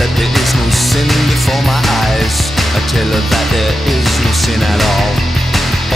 There is no sin before my eyes. I tell her that there is no sin at all.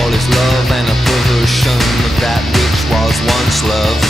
All is love and a perversion of that which was once love.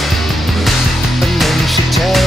And then she tells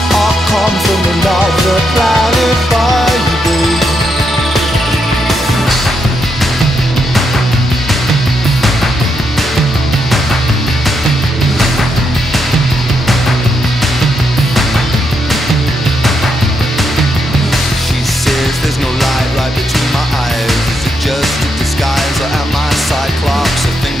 there's no light right between my eyes. Is it just a disguise or am I Cyclops? A thing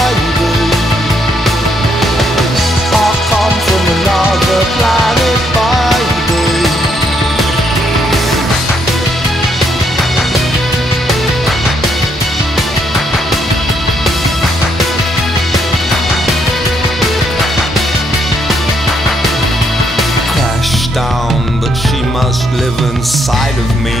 down, but she must live inside of me.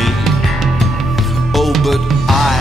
Oh, but I